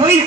होइन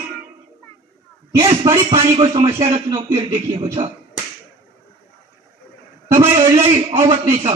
देशभरि पानीको समस्या र चुनौतीहरू देखिएको छ। तपाईँहरूलाई अवगत नै छ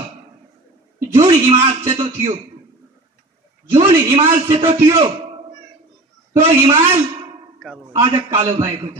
जुन हिमाल सेतो थियो जुन हिमाल सेतो थियो त्यो हिमाल आज कालो भएको छ।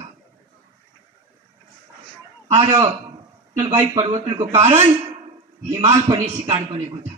आज जलवायु परिवर्तनको कारण हिमाल पनि शिकार बनेको छ।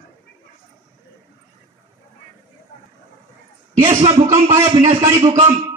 देशमा भूकम्प आयो विनाशकारी भूकम्प।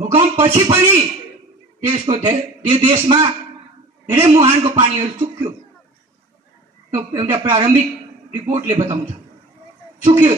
भूकम्प पछि पनि देशको दे- देशमा धेरै मुहानको पानीहरू त्यो एउटा प्रारम्भिक रिपोर्टले बताउँछ। सुक्यो।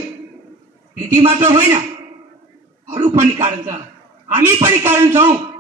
त्यति मात्र होइन। अरू पनि कारण छ। हामी पनि कारण छौँ।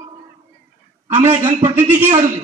हाम्रा जनप्रतिनिधिहरूले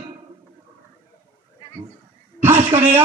खास गरेर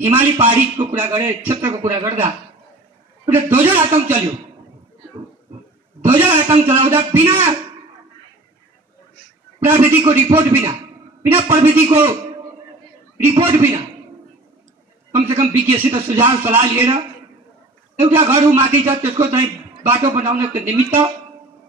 हिमाली पहाडीको कुरा गरे क्षेत्रको कुरा गर्दा एउटा ध्वजा आतङ्क चल्यो। ध्वजा आतङ्क चलाउँदा बिना प्राविधिकको रिपोर्ट बिना बिना प्रविधिको रिपोर्ट बिना कमसेकम विज्ञसित सुझाव सल्लाह लिएर एउटा घर माथि छ, त्यसको चाहिँ बाटो बनाउनको निमित्त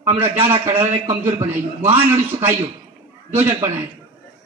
हाम्रा डाँडा काँडालाई कमज़ोर बनाइयो। मुहानहरू सुकाइयो, डोजर बनायो।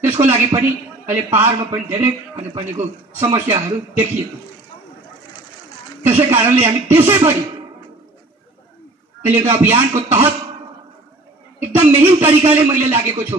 त्यसको लागि पनि अहिले पाहाडमा पनि धेरै खानेपानीको समस्याहरू देखिएको। त्यसै कारणले हामी देशैभरि एउटा अभियानको तहत। एकदम मिहिन तरिकाले मैले लागेको छु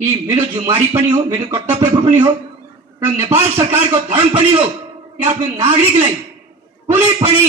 यी मेरो जिम्मेवारी पनि हो मेरो कर्तव्य पनि हो र नेपाल सरकारको धर्म पनि हो कि आफ्नो नागरिकलाई कुनै पनि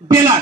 बेला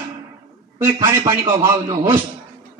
खानेपानीको अभाव नहोस्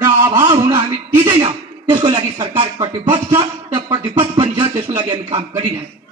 र अभाव हुन हामी दिँदैन त्यसको लागि सरकार कटिबद्ध छ र प्रतिबद्ध पनि छ त्यसको लागि हामी काम गरिरहेछौँ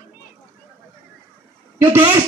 यो देश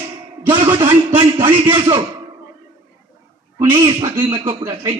जलको धनी देश हो कुनै यसमा दुई मतको कुरा छैन।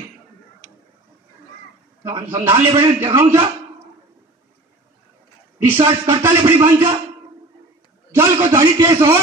अनुसन्धानले पनि देखाउँछ। रिसर्चकर्ताले पनि भन्छ जलको धनी देश हो।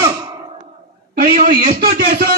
तर यो यस्तो देश हो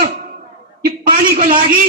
कि पानीको लागि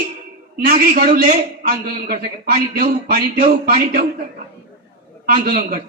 नागरिकहरूले आन्दोलन गर्छ। पानी देऊ पानी देऊ पानी देऊ। आन्दोलन गर्छ।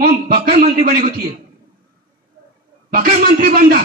म भर्खर मन्त्री बनेको थिएँ। भर्खर मन्त्री बन्दा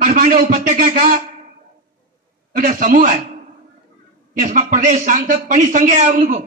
काठमाडौँ उपत्यकाका एउटा समूह आयो त्यसमा प्रदेश सांसद पनि सँगै आउनुभयो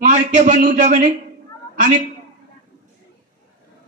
उहाँहरू के भन्नुहुन्छ भने हामी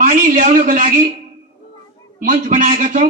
पानी ल्याउनको लागि मञ्च बनाएका छौँ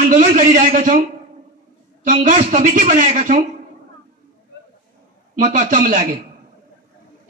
आन्दोलन गरिरहेका छौँ सङ्घर्ष समिति बनाएका छौँ म त अचम्म लागे।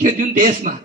त्यो जुन देशमा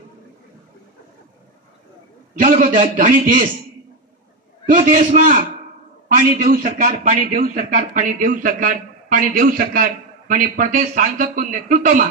जलको धनी देश त्यो देशमा पानी देऊ सरकार पानी देऊ सरकार पानी देऊ सरकार पानी देऊ सरकार. भने प्रदेश सांसदको नेतृत्वमा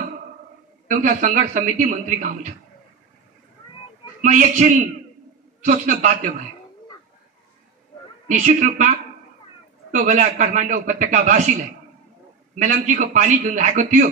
एउटा सङ्घर्ष समिति मन्त्रीको आउँछ म एकछिन सोच्न बाध्य भएँ निश्चित रूपमा त्यो बेला काठमाडौँ उपत्यकावासीलाई मेलम्चीको पानी जुन आएको थियो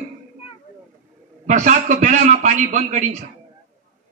बर्सातको बेलामा पानी बन्द गरिन्छ.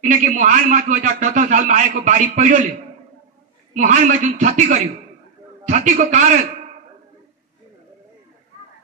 किनकि मुहानमा दुई हजार सत्र सालमा आएको बाढी पहिरोले मुहानमा जुन क्षति गर्यो क्षतिको कारण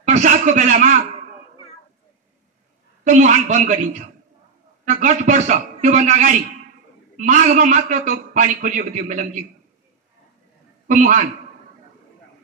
बर्सातको बेलामा त्यो मुहान बन्द गरिन्छ। र गत वर्ष त्योभन्दा अगाडि माघमा मात्र त्यो पानी खोलिएको थियो मेलम्चीको मुहान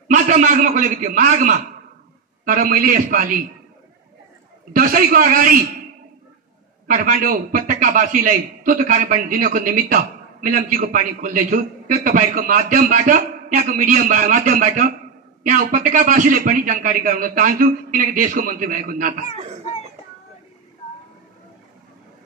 मात्र माघमा खोलेको थियो माघमा। तर मैले यसपालि दसैँको अगाडि काठमाडौँ उपत्यकावासीलाई शुद्ध खानेपानी दिनको निमित्त मिलम्चीको पानी खोल्दैछु। त्यो तपाईँको माध्यमबाट त्यहाँको मिडियम माध्यमबाट त्यहाँ उपत्यकावासीले पनि जानकारी गराउन चाहन्छु किनकि देशको मन्त्री भएको नाता।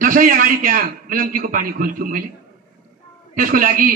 दसैँ अगाडि त्यहाँ मिलम्चीको पानी खोल्छु मैले। त्यसको लागि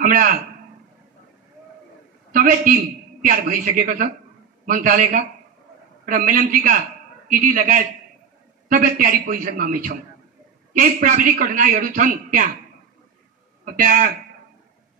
हाम्रा सबै टिम तयार भइसकेको छ मन्त्रालयका। र मेलम्चीका इडी लगायत सबै तयारी पोजिसनमा हामी छौँ। केही प्राविधिक कठिनाइहरू छन् त्यहाँ त्यहाँ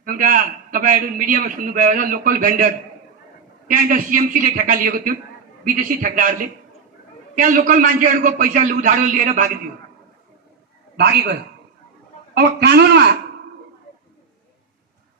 एउटा तपाईँहरू मिडियामा सुन्नुभयो होला लोकल भेन्डर त्यहाँ एउटा सिएमसीले ठेक्का लिएको थियो विदेशी ठेक्दारले त्यहाँ लोकल मान्छेहरूको पैसा उधारो लिएर भागिदियो भागी गयो अब कानुनमा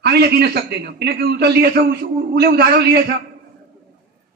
हामीले दिन सक्दैनौँ किनकि उसले लिएछ उस उ- उसले उधारो लिएछ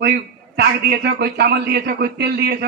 कोही साग दिएछ कोही चामल दिएछ कोही तेल दिएछ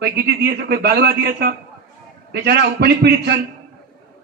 कोही गिटी दिएछ कोही बालुवा दिएछ बेचारा ऊ पनि पीडित छन्।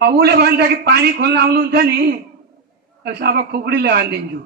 उसले भन्छ कि पानी खोल्न आउनुहुन्छ नि अब खुकुरीले हानिदिन्छु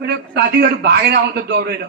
मेरो साथीहरू भागेर आउँछ दौडेर।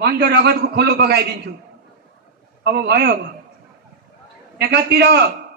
भन्छ रगतको खोलो बगाइदिन्छु। अब भयो अब। एकातिर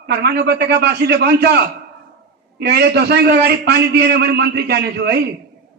कर्मान उपत्यकावासीले भन्छ अहिले दसैँको अगाडि पानी दिएन भने मन्त्री जानेछु है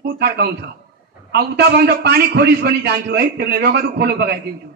ऊ थर्काउँछ। अब उता भन्छ पानी खोलिस पनि जान्छु है त्यसले रगतको खोलो बगाइदिन्छु।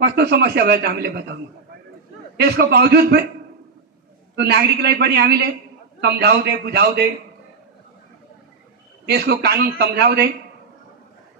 कस्तो समस्या भयो त हामीले बताउनु। यसको बावजुद पनि त्यो नागरिकलाई पनि हामीले सम्झाउँदै बुझाउँदै देशको कानुन सम्झाउँदै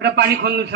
र पानी खोल्नु छ।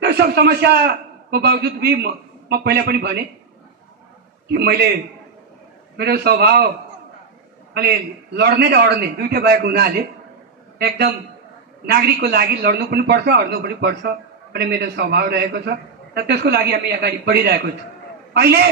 त्यो सब समस्याको बावजुद पनि म म पहिला पनि भने कि मैले मेरो स्वभाव अलि लड्ने र अड्ने दुइटै भएको हुनाले एकदम नागरिकको लागि लड्नु पनि पर्छ अड्नु पनि पर्छ भन्ने मेरो स्वभाव रहेको छ र त्यसको लागि हामी अगाडि बढिरहेको छौँ। अहिले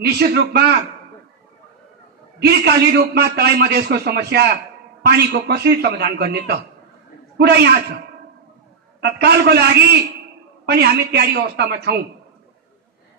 निश्चित रूपमा दीर्घकालीन रूपमा तराई मधेसको समस्या पानीको कसरी समाधान गर्ने त कुरा यहाँ छ। तत्कालको लागि पनि हामी तयारी अवस्थामा छौँ।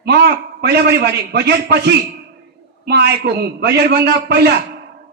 म पहिला पनि भने बजेट पछि म आएको हुँ। बजेटभन्दा पहिला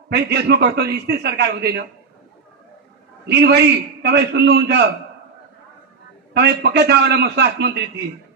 फेरि देशमा कस्तो स्थिर सरकार हुँदैन। दिनभरि तपाईँ सुन्नुहुन्छ तपाईँ पक्कै होला म स्वास्थ्य मन्त्री थिएँ।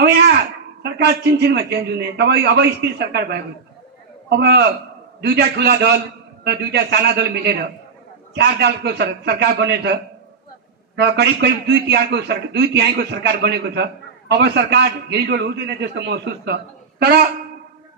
अब यहाँ सरकार छिनछिनमा चेन्ज हुने तपाईँ अब स्थिर सरकार भएको अब दुईवटा ठुला दल र दुईवटा साना दल मिलेर चार दलको सर सरकार बनेछ र करिब करिब दुई तिहारको सरकार दुई तिहाईको सरकार बनेको छ। अब सरकार हिलडोल हुँदैन जस्तो महसुस छ। तर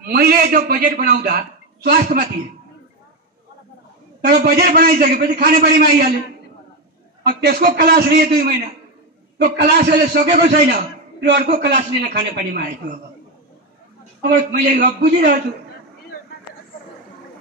मैले जो बजेट बनाउँदा स्वास्थ्यमा थिएँ। तर बजेट बनाइसकेपछि खानेपानीमा आइहाल्यो अब त्यसको क्लास लिएँ दुई महिना। त्यो क्लास अहिले सकेको छैन। र अर्को क्लास लिन खानेपानीमा आएको अब अब मैले बुझिरहेको छु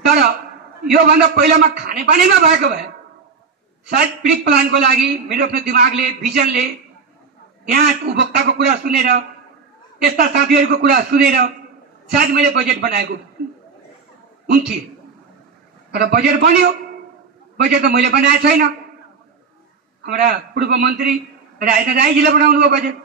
तर योभन्दा पहिलामा खानेपानीमा भएको भए सायद प्रि प्लानको लागि मेरो आफ्नो दिमागले भिजनले यहाँ उपभोक्ताको कुरा सुनेर यस्ता साथीहरूको कुरा सुनेर सायद मैले बजेट बनाएको हुन्थेँ तर बजेट बन्यो। बजेट त मैले बनाएको छैन। हाम्रा पूर्व मन्त्री राय राईजीले बनाउनु भयो बजेट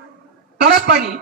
तर पनि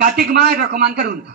कार्तिकमा रकमान्तर हुन्छ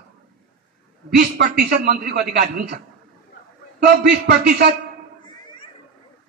बिस प्रतिशत मन्त्रीको अधिकार हुन्छ। त्यो बिस प्रतिशत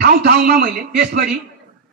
ठाउँ ठाउँमा मैले देशभरि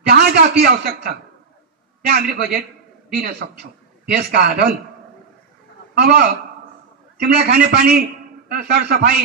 जहाँ जति आवश्यक छ त्यहाँ हामीले बजेट दिन सक्छौँ। त्यस कारण अब तिमीलाई खाने पानी र सरसफाइ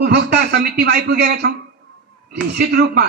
उपभोक्ता समितिमा आइपुगेका छौँ। निश्चित रूपमा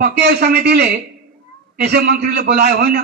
पक्कै समितिले यसै मन्त्रीले बोलायो होइन।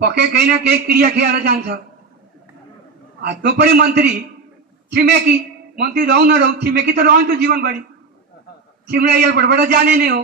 पक्कै केही न केही क्रिया खिएर जान्छ। त्यो पनि मन्त्री छिमेकी मन्त्री रहु न रहु छिमेकी त रहन्छ जीवनभरि। सिमरा एयरपोर्टबाट जाने नै हो।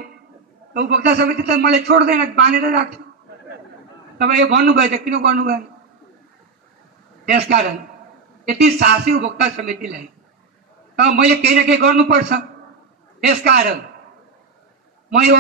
त उपभोक्ता समिति त मलाई छोड्दैन बाँधेर राख्छ। तपाईँ यो भन्नुभयो त किन गर्नुभयो? त्यसकारण यति साहसी उपभोक्ता समितिलाई त मैले केही न केही गर्नुपर्छ। त्यसकारण म यो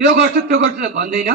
यो गर्छु त्यो गर्छु त भन्दैन।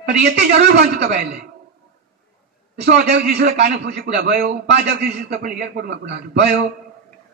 तर यति जरुर भन्छु तपाईँहरूले। यसो अध्यक्षजीसित कानफुसी कुरा भयो उपाध्यक्षजीसित पनि एयरपोर्टमा कुराहरू भयो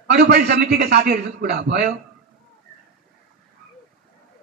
अरू पनि समितिका साथीहरूसित कुरा भयो।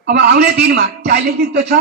अब आउने दिनमा च्यालेन्जिङ त छ।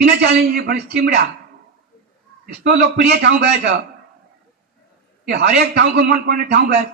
किन च्यालेन्जिङ भने सिमरा यस्तो लोकप्रिय ठाउँ भएछ। कि हरेक ठाउँको मनपर्ने ठाउँ भएछ।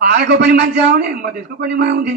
पाहाडको पनि मान्छे आउने मधेसको पनि आउँथे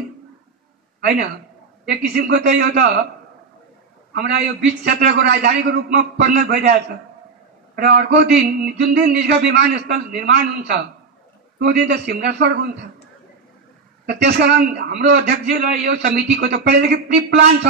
होइन? एक किसिमको त यो त हाम्रा यो बिच क्षेत्रको राजधानीको रूपमा परिणत भइरहेछ। र अर्को दिन जुन दिन निजगढ विमानस्थल निर्माण हुन्छ त्यो दिन त स्वर्ग हुन्छ। र त्यसकारण हाम्रो अध्यक्षजीलाई यो समितिको त पहिलेदेखि प्रि प्लान छ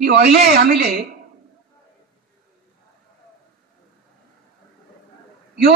कि अहिले हामीले यो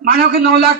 मानव कि नौ लाख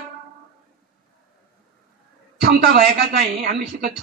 क्षमता भएका चाहिँ हामीसित छ।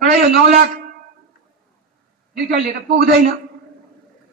तर यो नौ लाख लिटर लिएर पुग्दैन।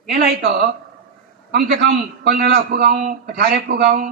यसलाई त कमसेकम पन्ध्र लाख पुगाउँ अठार पुगाउँ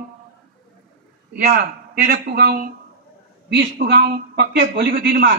या तेह्र पुगाउँ बिस पुगाउँ पक्कै भोलिको दिनमा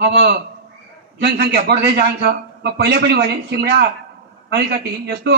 अब जनसङ्ख्या बढ्दै जान्छ। म पहिले पनि भने सिमरा अलिकति यस्तो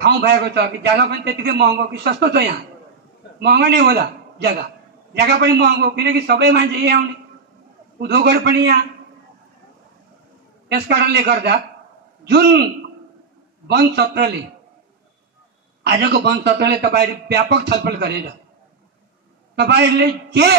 ठाउँ भएको छ कि जग्गा पनि त्यतिकै महँगो कि सस्तो छ यहाँ। महँगो नै होला जग्गा जग्गा पनि महँगो किनकि सबै मान्छे यहीँ आउने। उद्योगहरू पनि यहाँ। त्यस कारणले गर्दा जुन वन सत्रले आजको वन सत्रले तपाईँहरू व्यापक छलफल गरेर तपाईँहरूले के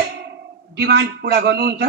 डिमान्ड पुरा गर्नुहुन्छ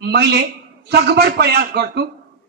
मैले सकभर प्रयास गर्छु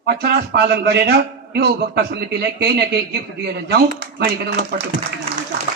अक्षरास पालन गरेर यो उपभोक्ता समितिलाई केही न केही गिफ्ट दिएर जाउँ भनिकन म चाहन्छु।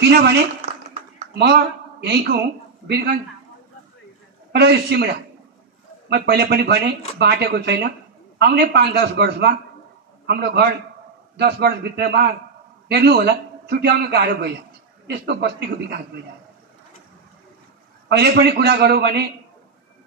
किनभने म यहीँको हुँ वीरगञ्ज र यो सिमरा। म पहिले पनि भने बाँटेको छैन। आउने पाँच दस वर्षमा हाम्रो घर दस वर्षभित्रमा हेर्नु होला छुट्याउनु गाह्रो भइहाल्छ। यस्तो बस्तीको विकास भइरहेको अहिले पनि कुरा गरौँ भने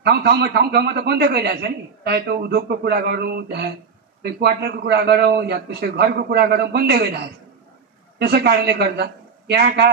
ठाउँ ठाउँमा ठाउँ ठाउँमा त बन्दै गइरहेछ नि। चाहे त्यो उद्योगको कुरा गरौँ चाहे क्वार्टरको कुरा गरौँ या त्यसै घरको कुरा गरौँ बन्दै गइरहेछ। त्यसै कारणले गर्दा यहाँका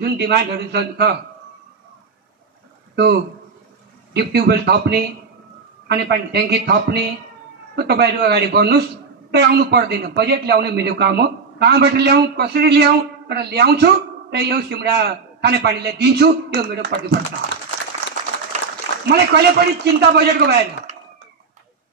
जुन डिमान्डहरू छन् छ त्यो डिप ट्युबवेल थप्ने खानेपानी ट्याङ्की थप्ने तपाईँहरू अगाडि बढ्नुहोस् तर आउनु पर्दैन। बजेट ल्याउने मेरो काम हो। कहाँबाट ल्याउँ कसरी ल्याउँ तर ल्याउँछु र यो सिमरा खानेपानीलाई दिन्छु यो मेरो प्रतिबद्धता मलाई कहिले पनि चिन्ता बजेटको भएन।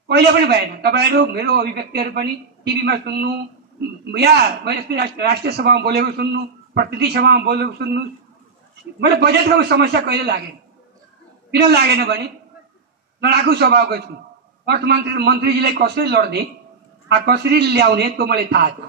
कहिले पनि भएन। तपाईँहरू मेरो अभिव्यक्तिहरू पनि टिभीमा सुन्नु या राष्ट्र राष्ट्रिय सभामा बोलेको सुन्नु प्रतिनिधि सभामा बोलेको सुन्नु। मलाई बजेटको समस्या कहिले लागेन? किन लागेन भने? लडाकु स्वभावको छु। अर्थमन्त्री मन्त्रीजीलाई कसरी लड्ने आ कसरी ल्याउने त्यो मलाई थाहा छ।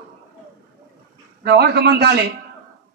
र अर्थ मन्त्रालय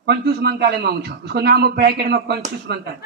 कन्चुस मन्त्रालयमा आउँछ। उसको नाम हो ब्राकेटमा कन्चुस मन्त्रालय।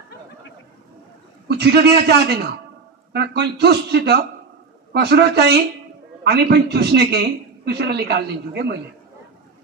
ऊ छिटो दिन चाहँदैन तर कन्चुससित कसरो चाहिँ हामी पनि चुस्ने केही चुसेर निकालिदिन्छु क्या मैले?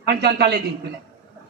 अनि जनताले दिन्छु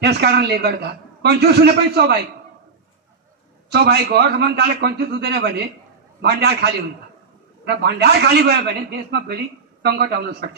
त्यस कारणले गर्दा कन्चुस हुने पनि स्वाभाविक। हो अर्थ मन्त्रालय कन्चुस हुँदैन भने भण्डार खाली हुन्छ। र भण्डार खाली भयो भने देशमा फेरि सङ्कट आउन सक्छ।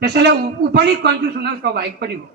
त्यसैले ऊ पनि कन्फ्युज हुन स्वाभाविक पनि हो।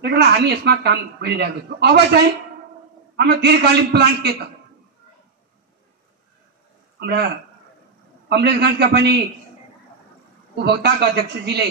त्यही कारण हामी यसमा काम गरिरहेको छौँ। अब चाहिँ हाम्रो दीर्घकालीन प्लान के त हाम्रा अमरेशगञ्जका पनि उपभोक्ताका अध्यक्षजीले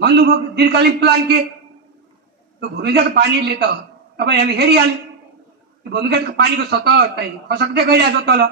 भन्नुभयो दीर्घकालीन प्लान के? त्यो भूमिगत पानीले त तपाईँ हामी हेरिहाल्यो। भूमिगत पानीको सतह चाहिँ खसक्दै गइरहेको छ तल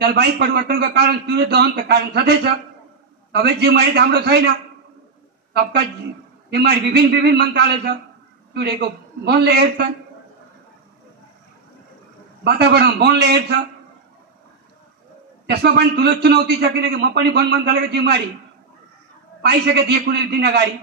जलवायु परिवर्तनको कारण सूर्य दहन त कारण छँदैछ सबै जिम्मेवारी त हाम्रो छैन सबका जिम्मेवारी विभिन्न विभिन्न मन्त्रालय छ सूर्यको वनले हेर्छन् वातावरण वनले हेर्छ त्यसमा पनि ठुलो चुनौती छ किनकि म पनि वन मन्त्रालयको जिम्मेवारी पाइसकेको थिएँ कुनै दिन अगाडि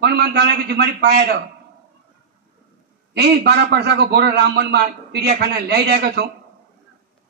वन मन्त्रालयको जिम्मेवारी पाएर यही बाह्र वर्षको बोरो रामवनमा चिडियाखाना ल्याइरहेका छौँ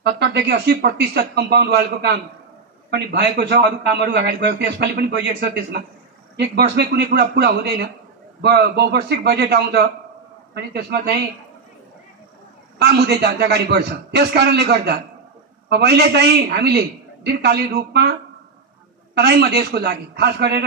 सत्तरदेखि अस्सी प्रतिशत कम्पाउन्ड वालको काम पनि भएको छ अरू कामहरू अगाडि बढेको छ यसपालि पनि बजेट छ त्यसमा एक वर्षमै कुनै कुरा पुरा हुँदैन ब बहुवार्षिक बजेट आउँछ अनि त्यसमा चाहिँ काम हुँदै जान्छ अगाडि बढ्छ त्यस कारणले गर्दा अब अहिले चाहिँ हामीले दीर्घकालीन रूपमा तराई मधेसको लागि खास गरेर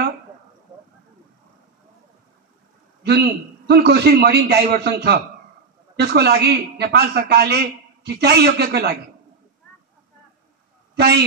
जुन सुनकोशी मरिन डाइभर्सन छ। त्यसको लागि नेपाल सरकारले सिँचाइ योग्यको लागि चाहिँ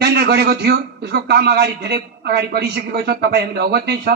टेन्डर गरेको थियो। त्यसको काम अगाडि धेरै अगाडि बढिसकेको छ तपाईँ हामीलाई अवगत नै छ।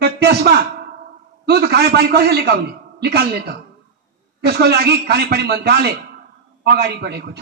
र त्यसमा दुध खानेपानी कसरी निकाल्ने निकाल्ने त। त्यसको लागि खानेपानी मन्त्रालय अगाडि बढेको छ।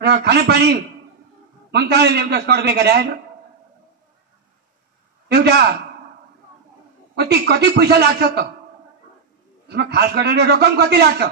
र खानेपानी मन्त्रालयले एउटा सर्वे गराएर एउटा कति कति पैसा लाग्छ त? त्यसमा खास गरेर रकम कति लाग्छ?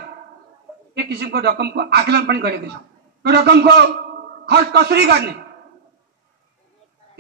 एक किसिमको रकमको आकलन पनि गरेको छ। त्यो रकमको खर्च कसरी गर्ने?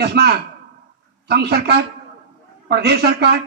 यसमा सङ्घ सरकार प्रदेश सरकार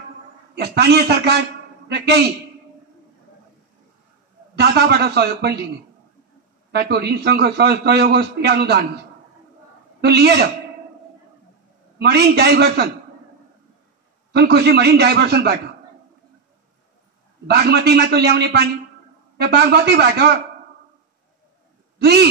स्थानीय सरकार र केही दाताबाट सहयोग पनि लिने। चाहे त्यो ऋणसँग सह- सहयोग होस् या अनुदान होस् त्यो लिएर मरिन डाइभर्सन सुनखुसी मरिन डाइभर्सनबाट बागमतीमा त्यो ल्याउने पानी। र बागमतीबाट दुई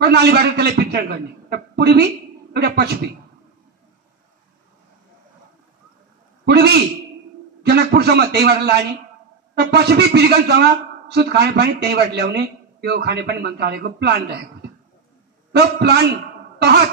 प्रणालीबाट त्यसलाई वितरण गर्ने। एउटा पूर्वी एउटा पश्चिमी। पूर्वी जनकपुरसम्म त्यहीँबाट लाने र पश्चिमी वीरगञ्जसम्म शुद्ध खानेपानी त्यहीँबाट ल्याउने यो खानेपानी मन्त्रालयको प्लान रहेको छ। त्यो प्लान तहत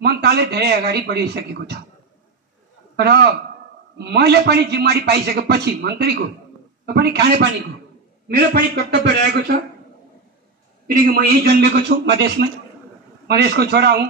मन्त्रालय धेरै अगाडि बढिसकेको छ। र मैले पनि जिम्मेवारी पाइसकेपछि मन्त्रीको त्यो पनि खानेपानीको मेरो पनि कर्तव्य रहेको छ। किनकि म यहीँ जन्मेको छु मधेसमै। मधेसको छोरा हुँ।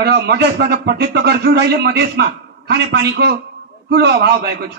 र मधेसबाट प्रतित्व गर्छु र अहिले मधेसमा खानेपानीको ठुलो अभाव भएको छ।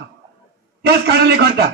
त्यस कारणले गर्दा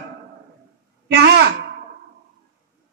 त्यहाँ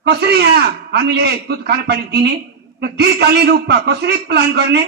कसरी यहाँ हामीले दुध खानेपानी दिने र दीर्घकालीन रूपमा कसरी प्लान गर्ने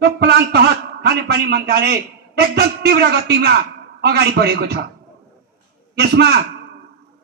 त्यो प्लान तहत खानेपानी मन्त्रालय एकदम तीव्र गतिमा अगाडि बढेको छ। यसमा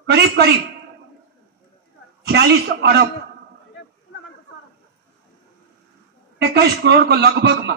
करिब करिब छ्यालिस अरब एक्काइस करोडको लगभगमा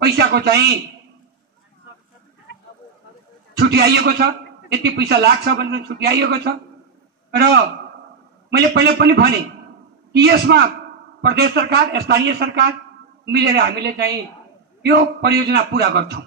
पैसाको चाहिँ छुट्याइएको छ। यति पैसा लाग्छ भनेर छुट्याइएको छ। र मैले पहिले पनि भने कि यसमा प्रदेश सरकार स्थानीय सरकार मिलेर हामीले चाहिँ यो परियोजना पुरा गर्छौँ।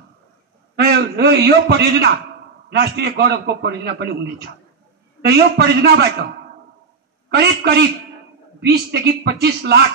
र यो- परियोजना राष्ट्रिय गौरवको परियोजना पनि हुनेछ। र यो परियोजनाबाट करिब करिब बिसदेखि पच्चिस लाख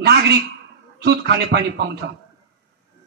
नागरिक शुद्ध खाने पानी पाउँछ।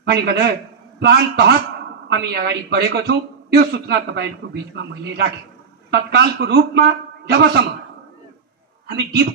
भनिकन प्लान तहत हामी अगाडि बढेको छौँ। यो सूचना तपाईँहरूको बिचमा मैले राखेँ। तत्कालको रूपमा जबसम्म हामी डिप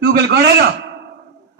ट्युबवेल गरेर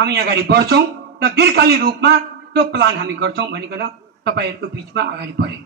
हामी अगाडि बढ्छौँ र दीर्घकालीन रूपमा त्यो प्लान हामी गर्छौँ भनिकन तपाईँहरूको बिचमा अगाडि बढे।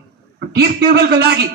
डिप ट्युबवेलको लागि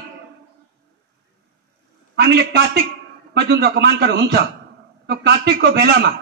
हामीले कार्तिकमा जुन रकमान्तर हुन्छ त्यो कार्तिकको बेलामा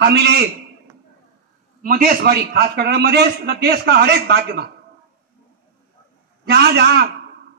हामीले मधेसभरि खास गरेर मधेस र देशका हरेक भागमा जहाँ जहाँ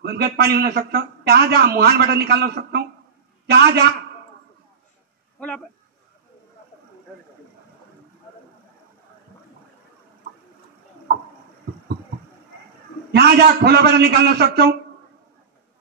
भूमिगत पानी हुन सक्छ जहाँ जहाँ मुहानबाट निकाल्न सक्छौँ जहाँ जहाँ जहाँ जहाँ खोलाबाट निकाल्न सक्छौँ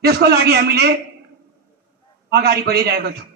त्यसको लागि हामीले अगाडि बढिरहेको छौँ।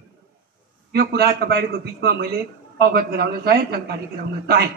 यो कुरा तपाईँहरूको बिचमा मैले अवगत गराउन चाहेँ जानकारी गराउन चाहेँ।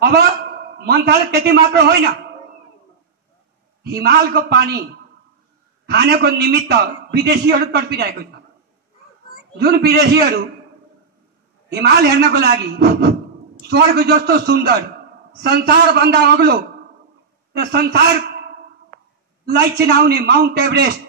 अब मन्त्रालय त्यति मात्र होइन हिमालको पानी खानको निमित्त विदेशीहरू तडपिरहेको छ। जुन विदेशीहरू हिमाल हेर्नको लागि स्वर्ग जस्तो सुन्दर संसारभन्दा अग्लो र संसारलाई चिनाउने माउन्ट एभरेस्ट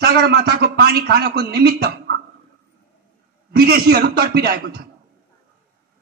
सगरमाथाको पानी खानको निमित्त विदेशीहरू तडपिरहेको छ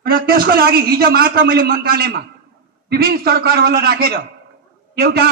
र त्यसको लागि हिजो मात्र मैले मन्त्रालयमा विभिन्न सरकारवाला राखेर एउटा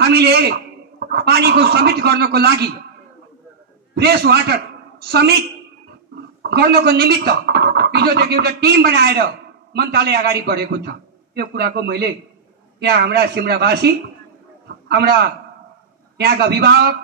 हामीले पानीको समिट गर्नको लागि फ्रेस वाटर समिट गर्नको निमित्त हिजोदेखि एउटा टिम बनाएर मन्त्रालय अगाडि बढेको छ। यो कुराको मैले यहाँ हाम्रा सिमरावासी हाम्रा यहाँका अभिभावक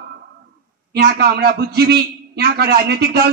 यहाँका हाम्रा बुद्धिजीवी यहाँका राजनैतिक दल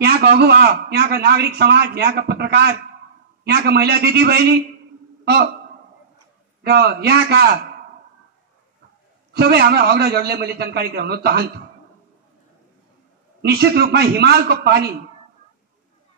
यहाँका अगुवा यहाँका नागरिक समाज यहाँका पत्रकार यहाँका महिला दिदी बहिनी अ, र यहाँका सबै हाम्रा अग्रजहरूले मैले जानकारी गराउन चाहन्छु निश्चित रूपमा हिमालको पानी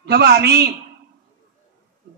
जब हामी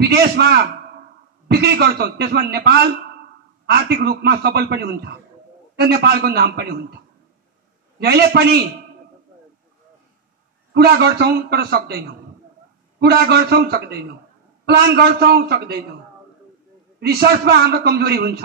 विदेशमा बिक्री गर्छौँ त्यसमा नेपाल आर्थिक रूपमा सबल पनि हुन्छ र नेपालको नाम पनि हुन्छ जहिले पनि कुरा गर्छौँ तर सक्दैनौँ। कुरा गर्छौँ सक्दैनौँ। प्लान गर्छौँ सक्दैनौँ। रिसर्चमा हाम्रो कमजोरी हुन्छ।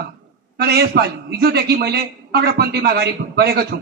तर यसपालि हिजोदेखि मैले अग्रपन्थीमा अगाडि बढेको छु।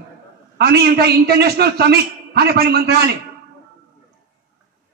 हामी एउटा इन्टरनेसनल समिट खानेपानी मन्त्रालय।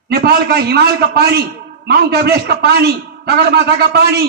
नेपालका हिमालका पानी माउन्ट एभरेस्टका पानी सगरमाथाका पानी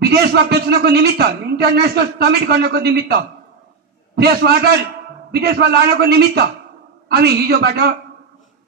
विदेशमा बेच्नको निमित्त इन्टरनेसनल समिट गर्नको निमित्त वाटर विदेशमा लानको निमित्त हामी हिजोबाट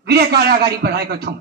गृह कार्य अगाडि बढाएका छौँ।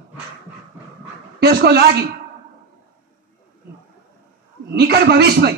त्यसको लागि निकट भविष्यमै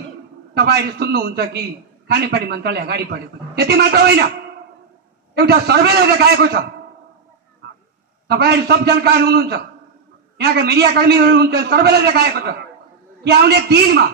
तपाईँहरू सुन्नुहुन्छ कि खानेपानी मन्त्रालय अगाडि बढेको छ। त्यति मात्र होइन एउटा सर्वेले देखाएको छ। तपाईँहरू सब जानकार हुनुहुन्छ यहाँका मिडिया कर्मीहरू हुनुहुन्छ सर्वेले देखाएको छ। कि आउने दिनमा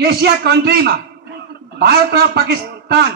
एसिया कन्ट्रीमा भारत र पाकिस्तान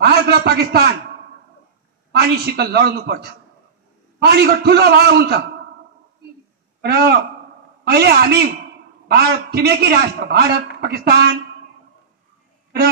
भारत र पाकिस्तान पानीसित लड्नुपर्छ। पानीको ठुलो अभाव हुन्छ। र अहिले हामी भारत छिमेकी राष्ट्र भारत पाकिस्तान र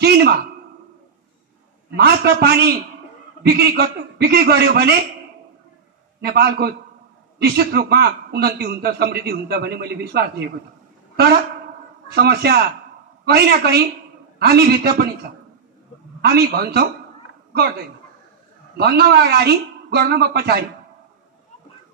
चिनमा मात्र पानी बिक्री बिक्री गर्यो भने नेपालको निश्चित रूपमा उन्नति हुन्छ समृद्धि हुन्छ भन्ने मैले विश्वास लिएको छु। तर समस्या कहीँ न कहीँ हामीभित्र पनि छ। हामी भन्छौँ गर्दैनौँ। भन्नमा अगाडि गर्नमा पछाडि।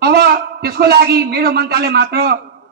अब त्यसको लागि मेरो मन्त्रालय मात्र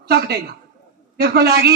सक्दैन। त्यसको लागि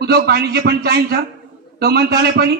उद्योग वाणिज्य पनि चाहिन्छ त्यो मन्त्रालय पनि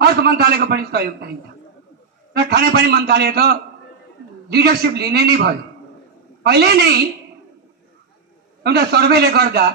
अर्थ मन्त्रालयको पनि सहयोग चाहिन्छ। र खानेपानी मन्त्रालय त लिडरसिप लिने नै भयो। अहिले नै एउटा सर्वेले गर्दा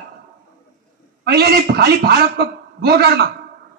अहिले नै खालि भारतको बोर्डरमा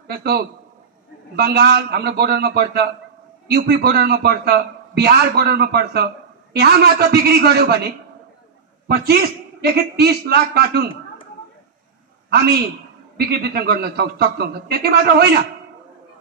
जस्तो बङ्गाल हाम्रो बोर्डरमा पर्छ युपी बोर्डरमा पर्छ बिहार बोर्डरमा पर्छ यहाँ मात्र बिक्री गर्यो भने पच्चिसदेखि तिस लाख कार्टुन हामी बिक्री वितरण गर्न सक्- सक्छौँ। त्यति मात्र होइन।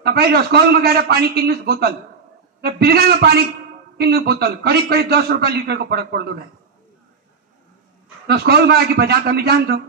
तपाईँ रसकौलमा गएर पानी किन्नुहोस् बोतल र बिर्गामा पानी किन्नु बोतल करिब करिब दस रुपियाँ लिटरको फरक पर्दो रहेछ रसकौलमा कि बजार त हामी जान्छौँ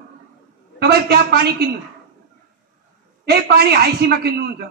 तपाईँ त्यहाँ पानी किन्नु त्यही पानी आइसीमा किन्नुहुन्छ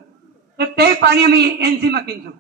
र त्यही पानी हामी एनसीमा किन्छौँ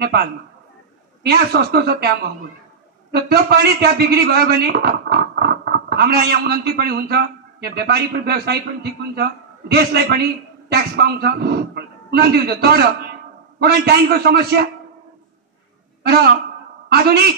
नेपालमा यहाँ सस्तो छ त्यहाँ महँगो छ र त्यो पानी त्यहाँ बिक्री भयो भने हाम्रा यहाँ उन्नति पनि हुन्छ यहाँ व्यापारी पनि व्यवसाय पनि ठिक हुन्छ देशलाई पनि ट्याक्स पाउँछ उन्नति हुन्छ तर क्वारेन्टाइनको समस्या र आधुनिक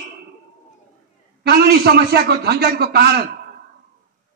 कानुनी समस्याको झन्झटको कारण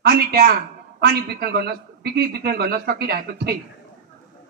हामी त्यहाँ पानी वितरण गर्न बिक्री वितरण गर्न सकिरहेको छैन।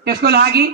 त्यसको लागि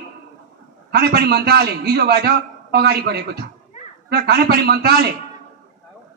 खानेपानी मन्त्रालय हिजोबाट अगाडि बढेको छ। र खानेपानी मन्त्रालय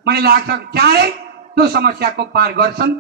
मलाई लाग्छ चाँडै त्यो समस्याको पार गर्छन्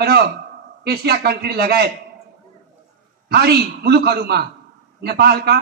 र एसिया कन्ट्री लगायत खाडी मुलुकहरूमा नेपालका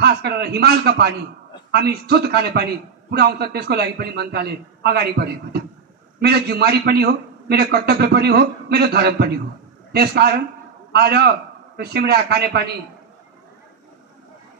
खास गरेर हिमालका पानी हामी शुद्ध खानेपानी पुर्याउँछ त्यसको लागि पनि मन्त्रालय अगाडि बढेको छ। मेरो जिम्मेवारी पनि हो मेरो कर्तव्य पनि हो मेरो धर्म पनि हो। त्यसकारण आज सिमरा खानेपानी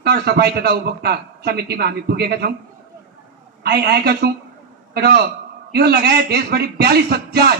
तर सफाइ तथा उपभोक्ता समितिमा हामी पुगेका छौँ। आइ आएका छौँ र यो लगायत देशभरि बयालिस हजार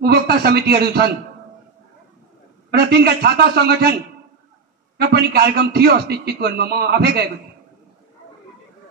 उपभोक्ता समितिहरू छन् र तिनका छाता सङ्गठनका पनि कार्यक्रम थियो अस्ति चितवनमा म आफै गएको थिएँ।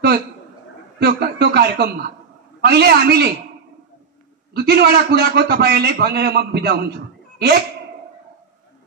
त्यो त्यो त्यो कार्यक्रममा अहिले हामीले दुई तिनवटा कुराको तपाईँहरूलाई भनेर म बिदा हुन्छु। एक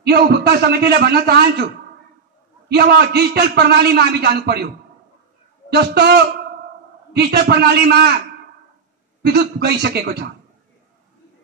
यो उपभोक्ता समितिले भन्न चाहन्छु कि अब डिजिटल प्रणालीमा हामी जानु पर्यो। जस्तो डिजिटल प्रणालीमा विद्युत गइसकेको छ।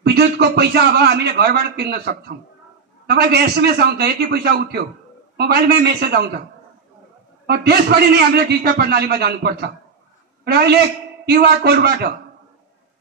विद्युतको पैसा अब हामीले घरबाट तिर्न सक्छौँ। तपाईँको एसएमएस आउँछ यति पैसा उठ्यो। मोबाइलमै मेसेज आउँछ। देशभरि नै हामीले डिजिटल प्रणालीमा जानुपर्छ र अहिले क्युआर कोडबाट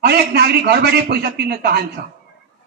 हरेक नागरिक घरबाटै पैसा तिर्न चाहन्छ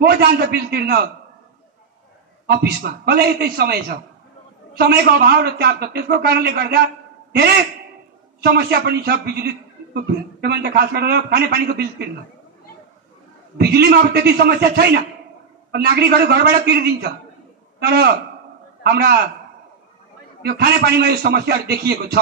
को जान्छ बिल तिर्न अफिसमा कसलाई यतै समय छ। समयको अभाव र चाप छ त्यसको कारणले गर्दा धेरै समस्या पनि छ बिजुलीको बिल के भन्छ खास गरेर खानेपानीको बिल तिर्न बिजुलीमा अब त्यति समस्या छैन नागरिकहरू घरबाट तिरिदिन्छ तर हाम्रा यो खानेपानीमा यो समस्याहरू देखिएको छ।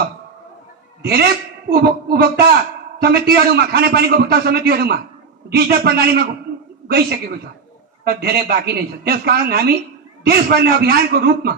धेरै उप- उपभोक्ता समितिहरूमा खानेपानीको उपभोक्ता समितिहरूमा डिजिटल प्रणालीमा गइसकेको छ तर धेरै बाँकी नै छ। त्यसकारण हामी देशभरि अभियानको रूपमा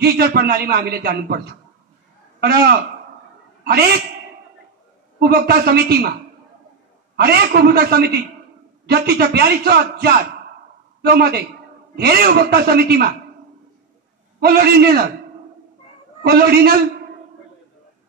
डिजिटल प्रणालीमा हामीले जानुपर्छ। र हरेक उपभोक्ता समितिमा हरेक उपभोक्ता समिति जति छ बयालिस हजार त्यो मध्ये धेरै उपभोक्ता समितिमा कोलोडिनल कोलोडिनल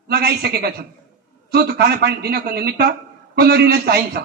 लगाइसकेका छन्? शुद्ध खानेपानी दिनको निमित्त कोलोडिनल चाहिन्छ?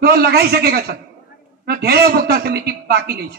त्यो लगाइसकेका छन् र धेरै उपभोक्ता समिति बाँकी नै छ।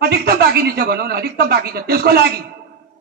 अधिकतम बाँकी नै छ भनौँ न अधिकतम बाँकी छ। त्यसको लागि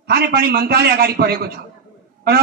खानेपानी मन्त्रालय अगाडि बढेको छ। र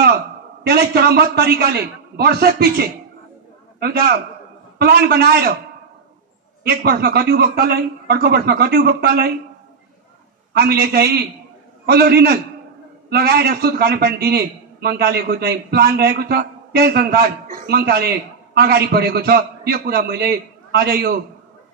त्यसलाई चरणबद्ध तरिकाले वर्ष पछि एउटा प्लान बनाएर एक वर्षमा कति उपभोक्तालाई अर्को वर्षमा कति उपभोक्तालाई हामीले चाहिँ कोलोडिनल लगाएर शुद्ध खानेपानी दिने मन्त्रालयको चाहिँ प्लान रहेको छ। त्यही अनुसार मन्त्रालय अगाडि बढेको छ। यो कुरा मैले आज यो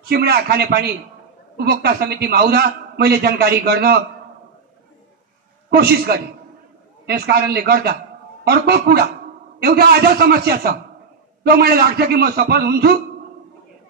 सिमरा खानेपानी उपभोक्ता समितिमा आउँदा मैले जानकारी गर्न कोसिस गरेँ। त्यस कारणले गर्दा अर्को कुरा एउटा अझ समस्या छ। त्यो मलाई लाग्छ कि म सफल हुन्छु।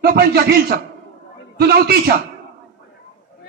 त्यो पनि जटिल छ। चुनौती छ।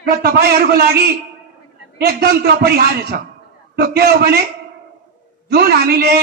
र तपाईँहरूको लागि एकदम त्यो अपरिहार्य छ। के हो भने जुन हामीले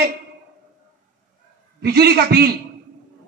बिजुलीका बिल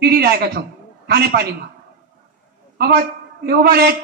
तिरिरहेका छौँ खानेपानीमा अब यो ओभरहेड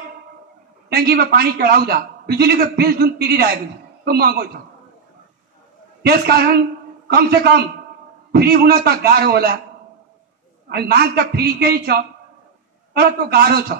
ट्याङ्कीमा पानी चढाउँदा बिजुलीको बिल जुन तिरिरहेको छ त्यो महँगो छ त्यसकारण कमसे कम फ्री हुन त गाह्रो होला। अनि माग त फ्रीकै छ तर त्यो गाह्रो छ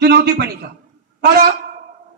चुनौती पनि छ। तर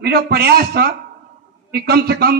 मेरो प्रयास छ कि कमसे कम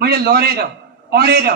मैले लडेर अडेर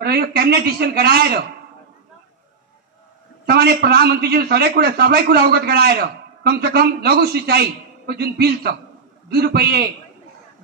र यो क्याबिनेट डिसिसन गराएर सामान्य प्रधानमन्त्रीजीले सबै कुरा सबै कुरा अवगत गराएर कमसे कम लघु सिँचाइको जुन बिल छ दुई रुपियाँ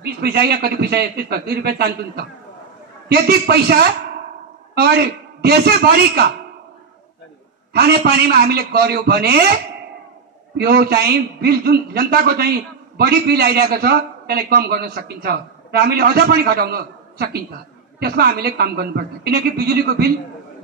बिस पैसा या कति पैसा त्यस्तो दुई रुपियाँ चान्चुन छ। त्यति पैसा अगाडि देशैभरिका खानेपानीमा हामीले गऱ्यौँ भने यो चाहिँ बिल जुन जनताको चाहिँ बढी बिल आइरहेको छ त्यसलाई कम गर्न सकिन्छ। र हामीले अझ पनि घटाउन सकिन्छ। त्यसमा हामीले काम गर्नुपर्छ। किनकि बिजुलीको बिल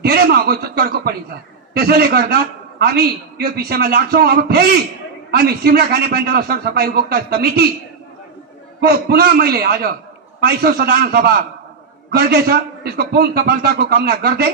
धेरै महँगो चर्को पनि छ त्यसैले गर्दा हामी यो विषयमा लाग्छौँ। अब फेरि हामी सिमरा खानेपानी तथा सरसफाइ उपभोक्ता समितिको पुनः मैले आज बाइसौँ साधारण सभा गर्दैछ। त्यसको पूर्ण सफलताको कामना गर्दै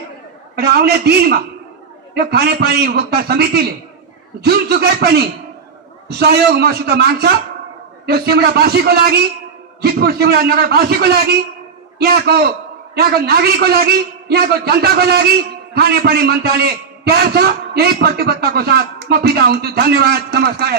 र आउने दिनमा यो खानेपानी उपभोक्ता समितिले जुनसुकै पनि सहयोग मसित माग्छ त्यो सिमरावासीको लागि जितपुर सिमरा नगरवासीको लागि यहाँको यहाँको नागरिकको लागि यहाँको जनताको लागि खानेपानी मन्त्रालय तयार छ। यही प्रतिबद्धताको साथ म बिदा हुन्छु। धन्यवाद। नमस्कार।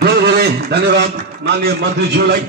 धेरै धेरै धन्यवाद माननीय मन्त्रीज्यूलाई।